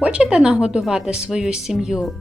Хочете нагодувати свою сім'ю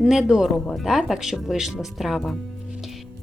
недорого, да? так щоб вийшла страва?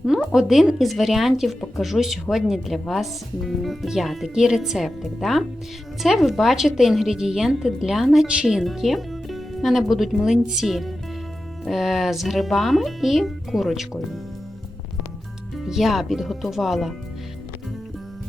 Ну, один із варіантів покажу сьогодні для вас я, такий рецептик. Да? Це ви бачите інгредієнти для начинки. У мене будуть млинці е, з грибами і курочкою. Я підготувала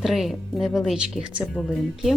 три невеличких цибулинки.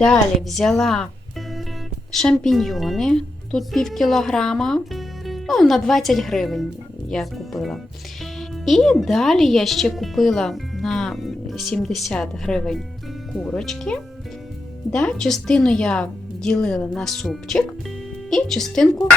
Далі взяла шампіньйони, тут пів кілограма, ну, на 20 гривень я купила. І далі я ще купила на 70 гривень курочки. Да, частину я ділила на супчик і частинку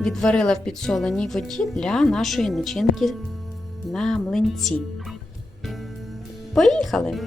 відварила в підсоленій воді для нашої начинки на млинці. Поїхали!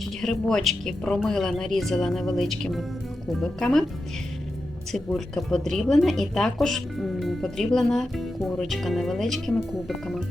Значить, грибочки промила, нарізала невеличкими кубиками. Цибулька подріблена і також подріблена курочка невеличкими кубиками.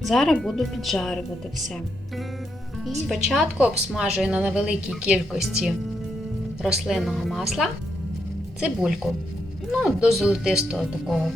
Зараз буду піджарювати все. Спочатку обсмажую на невеликій кількості рослинного масла цибульку. Ну, до золотистого такого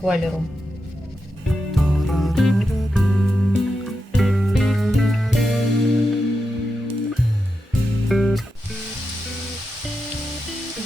кольору.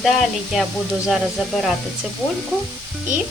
Далі я буду зараз забирати цибульку і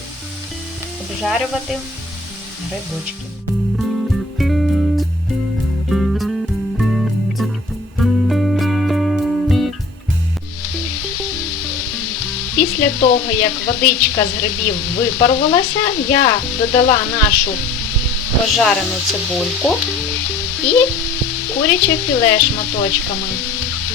обжарювати грибочки. Після того, як водичка з грибів випарувалася, я додала нашу пожарену цибульку і куряче філе шматочками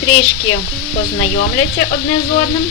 трішки познайомляться одне з одним.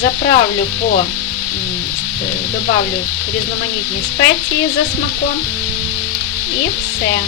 Заправлю по, добавлю різноманітні спеції за смаком. І все.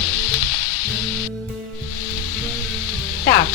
Так,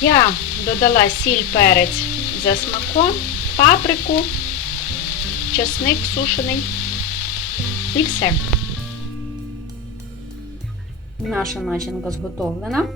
я додала сіль перець за смаком, паприку, часник сушений. І все. Наша начинка зготовлена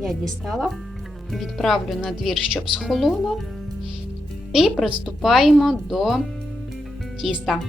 я дістала, відправлю на двір, щоб схололо, і приступаємо до тіста,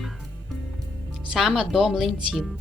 саме до млинців.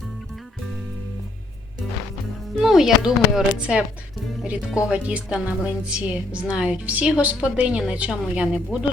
Ну, я думаю, рецепт рідкого тіста на млинці знають всі господині, на цьому я не буду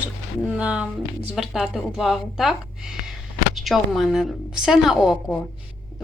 звертати увагу, так? Що в мене? Все на око.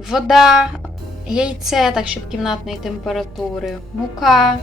Вода, яйце, так, щоб кімнатної температури, мука,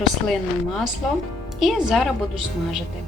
рослинне масло. І зараз буду смажити.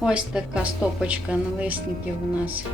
Ось така стопочка налисників у нас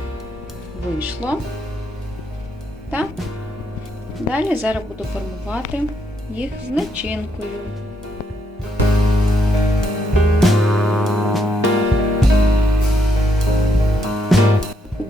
вийшло. Так? Далі зараз буду формувати їх з начинкою.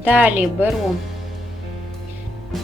Далі беру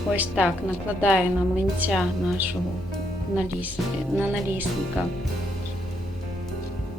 ось так, накладаю на млинця нашого на налісника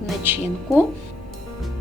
начинку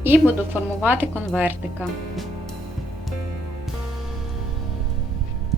і буду формувати конвертика.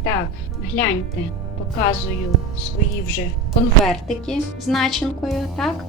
Так, гляньте, показую свої вже конвертики з начинкою, так?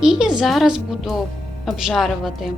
І зараз буду обжарювати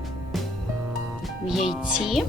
в яйці.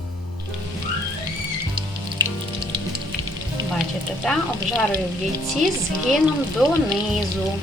Бачите, так? Обжарую в яйці з гином донизу,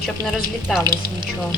щоб не розліталось нічого.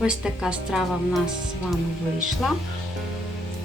Ось така страва в нас з вами вийшла.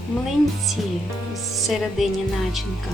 Млинці всередині начинка,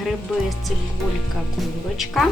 гриби, цибулька, курочка,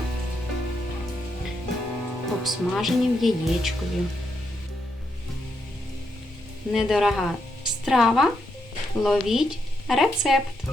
обсмажені в яєчкові. Недорога страва. Ловіть рецепт.